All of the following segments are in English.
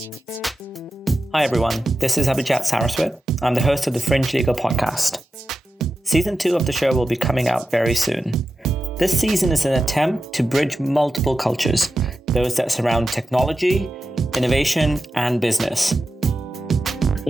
Hi everyone, this is Abhijat Saraswat. I'm the host of the Fringe Legal podcast. Season 2 of the show will be coming out very soon. This season is an attempt to bridge multiple cultures, those that surround technology, innovation, and business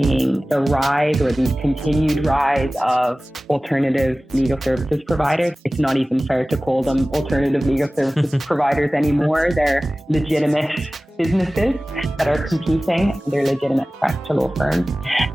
seeing the rise or the continued rise of alternative legal services providers. It's not even fair to call them alternative legal services providers anymore. They're legitimate businesses that are competing. They're legitimate threats to law firms.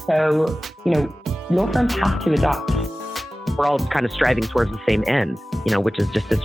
So, you know, law firms have to adopt. We're all kind of striving towards the same end, you know, which is just this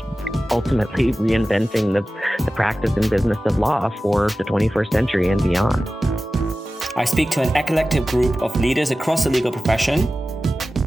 ultimately reinventing the, the practice and business of law for the 21st century and beyond. I speak to an eclectic group of leaders across the legal profession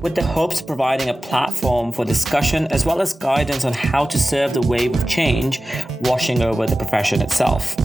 with the hopes of providing a platform for discussion as well as guidance on how to serve the wave of change washing over the profession itself.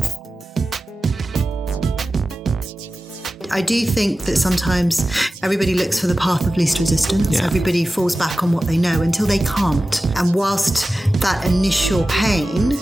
I do think that sometimes everybody looks for the path of least resistance. Yeah. Everybody falls back on what they know until they can't. And whilst that initial pain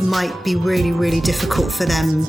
might be really, really difficult for them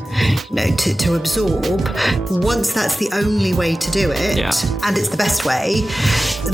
you know, to, to absorb. Once that's the only way to do it, yeah. and it's the best way,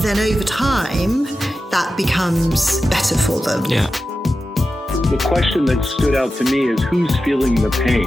then over time, that becomes better for them. Yeah. The question that stood out to me is who's feeling the pain?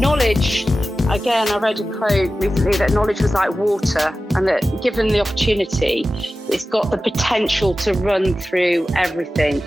Knowledge again, I read a quote recently that knowledge was like water, and that given the opportunity, it's got the potential to run through everything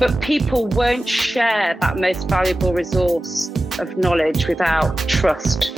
but people won't share that most valuable resource of knowledge without trust.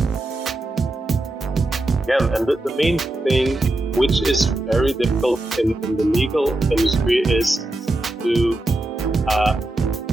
Again, and the, the main thing which is very difficult in, in the legal industry is to uh,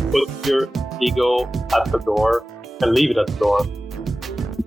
put your ego at the door and leave it at the door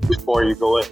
before you go in.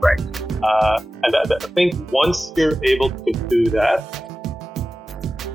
Right. Uh, and I, I think once you're able to do that,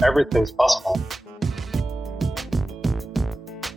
everything's possible.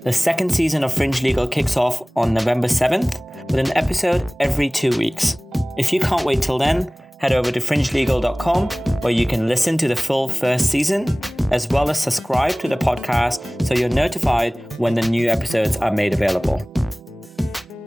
The second season of Fringe Legal kicks off on November 7th with an episode every two weeks. If you can't wait till then, head over to fringelegal.com where you can listen to the full first season as well as subscribe to the podcast so you're notified when the new episodes are made available.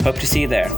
Hope to see you there.